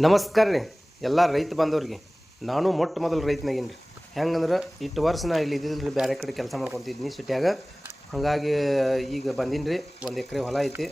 ನಮಸ್ಕಾರ ರೀ, ಎಲ್ಲ ರೈತ ಬಾಂಧವ್ರಿಗೆ ನಾನು ಮೊಟ್ಟ ಮೊದಲು ರೈತನಾಗೀನಿ ರೀ. ಹೆಂಗಂದ್ರೆ ಇಟ್ಟು ವರ್ಷ ನಾ ಇಲ್ಲಿ ಇದ್ದಿಲ್ಲ ರೀ ಬೇರೆ ಕಡೆ ಕೆಲಸ ಮಾಡ್ಕೊತಿದ್ನಿ ಸಿಟ್ಯಾಗ. ಹಾಗಾಗಿ ಈಗ ಬಂದೀನಿ ರೀ, ಒಂದು ಎಕರೆ ಹೊಲ ಐತಿ.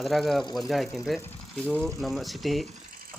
ಅದ್ರಾಗ ಗೊಂಜಾಳ ಹಾಕೀನಿ ರೀ. ಇದು ನಮ್ಮ city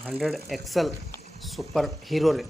hundred XL super hero ರೀ.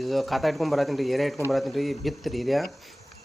ಇದು ಖಾತಾ ಇಟ್ಕೊಂಡು ಬರತ್ತೀನಿ ರೀ, ಏರಿಯಾ ಇಟ್ಕೊಂಡು ಬರತ್ತೀನಿ ರೀ, ಬಿತ್ತು ರೀ ಹಿರಿಯ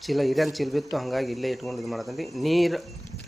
ಚೀಲ ಹಿರಿಯನ್ ಚೀಲ ಬಿತ್ತು, ಹಾಗಾಗಿ ಇಲ್ಲೇ ಇಟ್ಕೊಂಡು ಇದು ಮಾಡತ್ತೀನಿ ರೀ. ನೀರು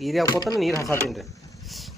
ಏರಿಯಾ ಹಾಕೋತಾನೆ ನೀರು ಹಾಸಾತೀನಿ ರೀ.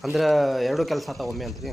ಅಂದ್ರೆ ಎರಡು ಕೆಲಸ ಆತ ಒಮ್ಮೆ ಅಂತ ರೀ.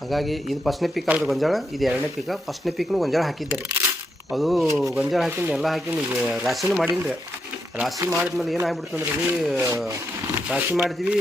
ಹಾಗಾಗಿ ಇದು ಫಸ್ಟ್ನೇ ಪೀಕ್ ಅಲ್ರಿ ಗೊಂಜಾಳ, ಇದು ಎರಡನೇ ಪೀಕ ಫಸ್ಟ್ನೇ ಪೀಕ್ನು ಗೊಂಜಾಳ ಹಾಕಿದ್ದೆ ರೀ. ಅದು ಗೊಂಜಾಳ ಹಾಕಿಂದು ಎಲ್ಲ ಹಾಕಿಂದು ಈಗ ರಾಶಿನೂ ಮಾಡಿನ್ರಿ. ರೀ ರಾಶಿ ಮಾಡಿದ್ಮೇಲೆ ಏನಾಗ್ಬಿಡ್ತಂದ್ರೆ ರೀ, ರಾಶಿ ಮಾಡಿದ್ವಿ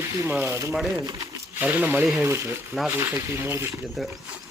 ಇಟ್ಟು ಮ ಅದು ಮಾಡಿ ಹೊರಗಿನ ಮಳೆ ಹೇಳ್ಬಿಟ್ರಿ. ನಾಲ್ಕು ದಿವಸ ಐತಿ, ಮೂರು ದಿವಸ ಅಂತ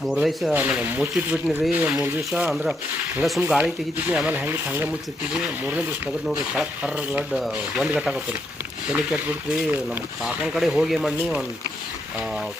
ಮೂರು ದಿವಸ ಆಮೇಲೆ ಮುಚ್ಚಿಟ್ಬಿಟ್ನಿ ರೀ, ಮೂರು ದಿವಸ ಅಂದ್ರೆ ಹಂಗೆ ಸುಮ್ಮನೆ ಗಾಳಿ ತೆಗಿತಿದ್ವಿ ಆಮೇಲೆ ಹೆಂಗೆ ಹಂಗೆ ಮುಚ್ಚಿಟ್ಟಿದ್ವಿ. ಮೂರನೇ ದಿವಸ ತೆಗೆದು ನೋಡ್ರಿ, ಕಳಕ್ ಕರ್ರ ಲಡ್ ಒಂದು ಗಟ್ಟಾಕತ್ತು ರೀ. ತಲೆ ಕೆಟ್ಬಿಟ್ರಿ ನಮ್ಮ ಕಾಕನ ಕಡೆ ಹೋಗಿ ಮಣ್ಣಿ ಒಂದು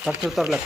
ತಟ್ಟಿರ್ತಾರಲ್ಲ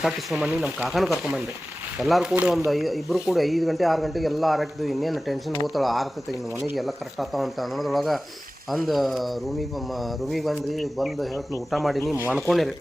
ಮನಿ ನಮ್ಮ ಕಾಕನ ಕರ್ಕೊಂಬಂದೆ ಎಲ್ಲರೂ ಕೂಡಿ ಒಂದು ಐ ಇಬ್ಬರು ಕೂಡಿ ಐದು ಗಂಟೆ, ಆರು ಗಂಟೆಗೆ ಎಲ್ಲ ಆರಾಕಿದ್ವು ಇನ್ನೇನು ಟೆನ್ಷನ್ ಹೋಗ್ತಾಳೆ ಆರ್ತೈತೆ ಇನ್ನು ಮನೆಗೆ ಎಲ್ಲ ಕರೆಕ್ಟ್ ಆಗ್ತಾವ ಅಂತ ಅನ್ನೋದ್ರೊಳಗೆ ಅಂದು ರೂಮಿಗೆ ರೂಮಿಗೆ ಬಂದ್ರಿ, ಬಂದು ಹೇಳ್ತೀನಿ, ಊಟ ಮಾಡೀನಿ, ಮನ್ಕೊಂಡಿರಿ.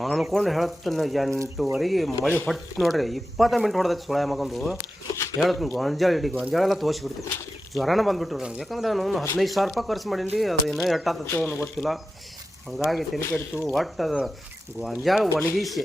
ಮಾಡ್ಕೊಂಡು ಹೇಳ್ತಾನೆ, ಎಂಟುವರೆಗೆ ಮಳೆ ಹೊಟ್ಟು ನೋಡ್ರಿ, ಇಪ್ಪತ್ತ ಮಿನಿಟ್ ಹೊಡೆದೈತೆ ಸುಳ ಮಗಂದು. ಹೇಳ್ತೀನಿ, ಗೊಂಜಾಳ ಇಡೀ, ಗೊಂಜಾಳ ಎಲ್ಲ ತೋರಿಸ್ಬಿಡ್ತೀವಿ ಜ್ವರನೇ ಬಂದುಬಿಟ್ರು ನನಗೆ ಯಾಕಂದ್ರೆ ನಾನು ಹದಿನೈದು ಸಾವಿರ ರೂಪಾಯಿ ಖರ್ಚು ಮಾಡೀನಿ ಅದು ಏನೋ ಎಟ್ಟಾಗ್ತೈತೆ ಅನ್ನೋ ಗೊತ್ತಿಲ್ಲ. ಹಾಗಾಗಿ ತಲೆ ಕೆಡ್ತು. ಒಟ್ಟು ಅದು ಗೊಂಜಾಳ ಒಣಗಿಸಿ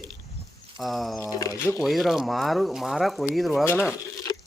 ಇದಕ್ಕೆ ಒಯ್ದ್ರೊಳಗೆ ಮಾರು ಮಾರಕ್ಕೆ ಒಯ್ದ್ರೊಳಗನ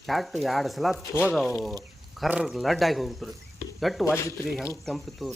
ಕ್ಯಾಟ್ ಎರಡು ಸಲ ತೋದ ಅವು ಕರ್ರ ಆಗಿ ಹೋಗ್ಬಿಟ್ರು. ಎಟ್ಟು ವಾಜಿತ್ತು ರೀ ಹೆಂಗೆ ಕೆಂಪಿತ್ತು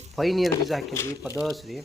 ಇಯರ್ ಬೀಜ ಹಾಕಿದ್ರಿ ಪದಸ್ ರೀ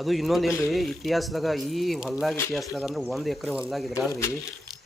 ಅದು ಇನ್ನೊಂದು ಏನು ರೀ ಇತಿಹಾಸದಾಗ ಈ ಹೊಲ್ದಾಗ, ಇತಿಹಾಸದಾಗ ಅಂದ್ರೆ ಒಂದು ಎಕರೆ ಹೊಲ್ದಾಗ ಇದ್ರಾಗ ರೀ,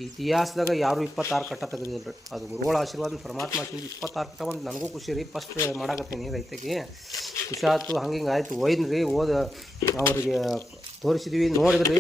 ಇತಿಹಾಸದಾಗ ಯಾರು ಇಪ್ಪತ್ತಾರು ಕಟ್ಟ ತೆಗೆದಿಲ್ಲ ರೀ ಅದು ಗುರುಗಳ ಆಶೀರ್ವಾದ ಪರಮಾತ್ಮ ಆಶೀರ್ವಾದ ಇಪ್ಪತ್ತಾರು ಕಟ್ಟ ಒಂದು ನನಗೂ ಖುಷಿ ರೀ. ಫಸ್ಟ್ ಮಾಡಾಕತ್ತೀನಿ ರೈತಗೆ ಖುಷಿ ಆಯ್ತು ಹಂಗೆ ಹಿಂಗೆ ಆಯಿತು. ಒಯ್ದು ರೀ ಓದ ಅವ್ರಿಗೆ ತೋರಿಸಿದ್ವಿ, ನೋಡಿದ್ರಿ.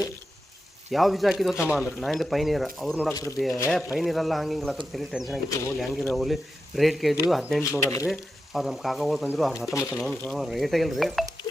ಯಾವ ಬೀಜ ಹಾಕಿದ್ವು ತಮ್ಮ ಅಂದ್ರೆ. ನಾಯಿಂದ ಪೈನೀರ್ ಅವ್ರು ನೋಡಾಕ್ತಾರೆ ಬೇ ಏ ಪೈನೀರಲ್ಲ ಹಂಗೆ ಹಿಂಗೆ ಹತ್ರ ತಲೆ ಟೆನ್ಷನ್ ಆಗಿತ್ತು. ಹೋಗಿ ಹೆಂಗಿರ, ಹೋಗ್ಲಿ. ರೇಟ್ ಕೇಳಿದ್ವಿ, ಹದಿನೆಂಟು ನೂರು ಅಂದ್ರೆ. ಅವ್ರು ನಮ್ಮ ಕಾಕಗಳು ತಂದಿರು ಅವ್ರು ಹತ್ತೊಂಬತ್ತು ನೂರು ರೇಟ್ ಇಲ್ಲ ರೀ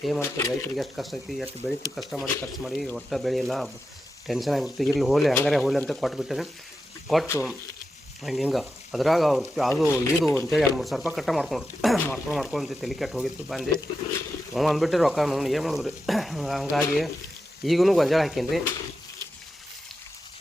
ಏನು ಮಾಡ್ತೀವಿ ರೈತರಿಗೆ ಎಷ್ಟು ಕಷ್ಟ ಐತಿ? ಎಷ್ಟು ಬೆಳಿತೀವಿ? ಕಷ್ಟ ಮಾಡಿ, ಖರ್ಚು ಮಾಡಿ, ಒಟ್ಟು ಬೆಳೆಯಲ್ಲ. ಟೆನ್ಷನ್ ಆಗಿಬಿಡ್ತು. ಇರಲಿ ಹೋಲಿ ಹಂಗಾರೆ ಹೋಗ್ಲಿ ಅಂತ ಕೊಟ್ಬಿಟ್ಟೆ ಕೊಟ್ಟು, ಹಂಗೆ ಹಿಂಗೆ ಅದ್ರಾಗ ಅದು, ಇದು ಅಂತೇಳಿ ಎರಡು ಮೂರು ಸಾವಿರ ರೂಪಾಯಿ ಕಟ್ಟ ಮಾಡ್ಕೊಂಡು ಮಾಡ್ಕೊಂಡು ಮಾಡ್ಕೊಂಡು ತಲೆ ಕೆಟ್ಟು ಹೋಗಿತ್ತು. ಬಂದು, ಹ್ಞೂ ಅಂದ್ಬಿಟ್ಟೆ ರೊಕ್ಕ ನೋಡಿ ಏನು ಮಾಡಿದ್ರಿ? ಹಂಗಾಗಿ ಈಗೂ ಗೊಂಜಾಳ ಹಾಕೀನಿ ರೀ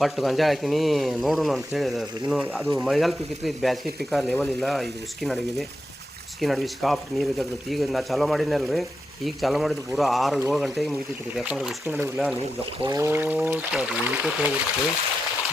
ಬಟ್ ಗೊಂಜಾಳ ಹಾಕಿನಿ ನೋಡೋಣ ಅಂತ ಇನ್ನೂ ಅದು ಮಳೆಗಾಲ ಪಿಕ್ಕಿತ್ತು ಇದು ಬ್ಯಾಸಿಗೆ ಪಿಕ್ಕ ಲೆವೆಲ್ ಇಲ್ಲ, ಇದು ಉಸ್ಕಿ ನಡುವಿದೆ. ಉಸ್ಕಿ ನಡುವೆ ಸ್ಕಾಪ್ ನೀರು ಇದಾಗ್ತೈತಿ ಈಗ ನಾ ಚಾಲೂ ಮಾಡಿನಲ್ಲ ರೀ ಈಗ ಚಾಲೂ ಮಾಡಿದ್ದು ಪೂರ ಆರು ಏಳು ಗಂಟೆಗೆ ಮುಗಿತೈತಿ ರೀ ಯಾಕಂದ್ರೆ ಉಸ್ಕಿ ನಡುವಿಲ್ಲ, ನೀರು ಜಕ್ಕೋಟ್ ಅದು ನಿಂತೋಟ್ ಹೋಗ್ಬಿಡ್ತು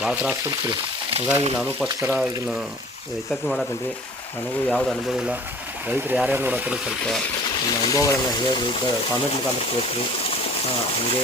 ಭಾಳ ತ್ರಾಸ ಕೊಡ್ತೀರಿ ಹಾಗಾಗಿ ನಾನು ಥರ ಇದನ್ನು ರೈತಕ್ಕೆ ಮಾಡತ್ತೀನಿ ರೀ ನನಗೂ ಯಾವ್ದು ಅನುಭವ ಇಲ್ಲ. ರೈತರು ಯಾರ್ಯಾರು ನೋಡತ್ತಾರೆ ಸ್ವಲ್ಪ, ನಿಮ್ಮ ಅನುಭವಗಳನ್ನು ಹೇಳಿ ಕಾಮೆಂಟ್ ಮುಖಾಂತರ ತಿಳಿಸ್ರಿ ಹಾಗೆ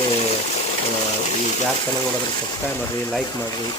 ಈ ಯಾರು ಚೆನ್ನಾಗಿ ನೋಡಿದ್ರೆ ಸಬ್ಸ್ಕ್ರೈಬ್ ಮಾಡಿರಿ ಲೈಕ್ ಮಾಡಿರಿ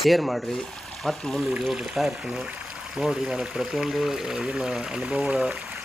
ಶೇರ್ ಮಾಡಿರಿ. ಮತ್ತು ಮುಂದೆ ವಿಡಿಯೋ ಬಿಡ್ತಾ ಇರ್ತೀನಿ. ನೋಡಿರಿ ನಾನು ಪ್ರತಿಯೊಂದು ಏನು ಅನುಭವಗಳ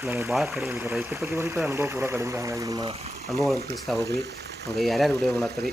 ನನಗೆ ಭಾಳ ಕಡಿಮೆ ಇದೆ. ರೈತರ ಬಗ್ಗೆ ಬಂದರೆ ಅನುಭವ ಪೂರ ಕಡಿಮೆ. ಹಾಗಾಗಿ ನಿಮ್ಮ ಅನುಭವಗಳನ್ನು ತಿಳಿಸ್ತಾ ಹೋಗ್ರಿ. ಹಂಗೆ ಯಾರ್ಯಾರು ವಿಡಿಯೋ ಮಾಡತ್ತರಿ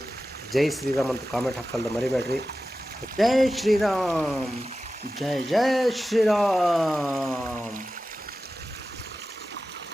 ಜೈ ಶ್ರೀರಾಮ್ ಅಂತ ಕಾಮೆಂಟ್ ಹಾಕಲ್ದ ಮರಿಬೇಡ್ರಿ. ಜೈ ಶ್ರೀರಾಮ್, ಜೈ ಜೈ ಶ್ರೀರಾಮ್.